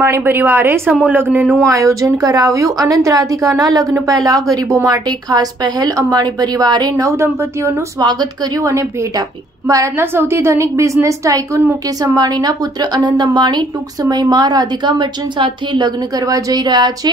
અંબાણી પરિવારે સમૂહ લગ્નનું આયોજન કરાવ્યું. અનંત રાધિકાના લગ્ન પહેલા ગરીબો માટે ખાસ પહેલ અંબાણી પરિવારે નવ દંપતીઓનું સ્વાગત કર્યું અને ભેટ આપી. ભારતના સૌથી ધનિક બિઝનેસ ટાઇકુન મુકેશ અંબાણીના પુત્ર અનંત અંબાણી ટૂંક સમયમાં રાધિકા મર્ચન્ટ સાથે લગ્ન કરવા જઈ રહ્યા છે.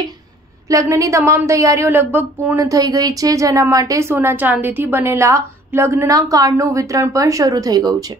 લગ્નની તમામ તૈયારીઓ લગભગ પૂર્ણ થઈ ગઈ છે, જેના માટે સોના ચાંદીથી બનેલા લગ્નના કાર્ડનું વિતરણ પણ શરૂ થઈ ગયું છે.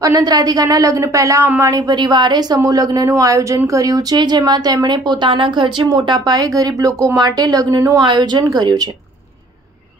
અનંત રાધિકાના લગ્ન પહેલા અંબાણી પરિવારે સમૂહ લગ્નનું આયોજન કર્યું છે, જેમાં તેમણે પોતાના ખર્ચે મોટા પાયે ગરીબ લોકો માટે લગ્નનું આયોજન કર્યું છે.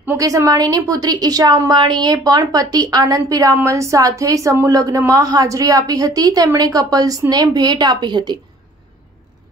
મુકેશ અંબાણીની પુત્રી ઈશા અંબાણીએ પણ પતિ આનંદ પિરામલ સાથે સમૂહ લગ્નમાં હાજરી આપી હતી. તેમણે કપલ્સને ભેટ આપી હતી.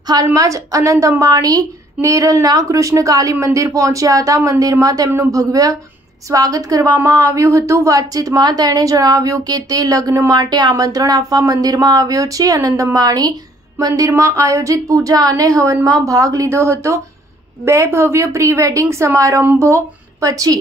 હાલમાં જ અનંત અંબાણી નેરલના કૃષ્ણકાલી મંદિર પહોંચ્યા હતા. મંદિરમાં તેમનું ભવ્ય સ્વાગત કરવામાં આવ્યું હતું. વાતચીતમાં તેણે જણાવ્યું કે તે લગ્ન માટે આમંત્રણ આપવા મંદિરમાં આવ્યો છે. અનંત અંબાણી મંદિરમાં આયોજિત પૂજા અને હવનમાં ભાગ લીધો હતો. બે ભવ્ય પ્રી વેડિંગ સમારંભો પછી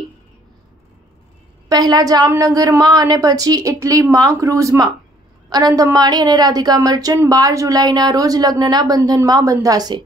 પહેલાં જામનગરમાં અને પછી ઇટલીમાં ક્રૂઝમાં. અનંત અંબાણી અને રાધિકા મર્ચન્ટ બાર જુલાઈના રોજ લગ્નના બંધનમાં બંધાશે.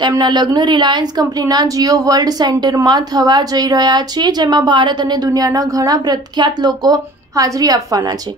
તેમના લગ્ન રિલાયન્સ કંપનીના જીઓ વર્લ્ડ સેન્ટરમાં થવા જઈ રહ્યા છે, જેમાં ભારત અને દુનિયાના ઘણા પ્રખ્યાત લોકો હાજરી આપવાના છે.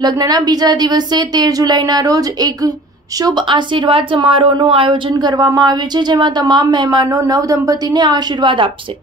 લગ્નના બીજા દિવસે તેર જુલાઈના રોજ એક શુભ આશીર્વાદ સમારોહનું આયોજન કરવામાં આવ્યું છે, જેમાં તમામ મહેમાનો નવ દંપતીને આશીર્વાદ આપશે.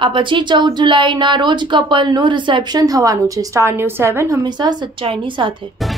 આ પછી ચૌદ જુલાઈના રોજ કપલનું રિસેપ્શન થવાનું છે. સ્ટાર ન્યૂઝ સેવન હંમેશા સચ્ચાઈની સાથે.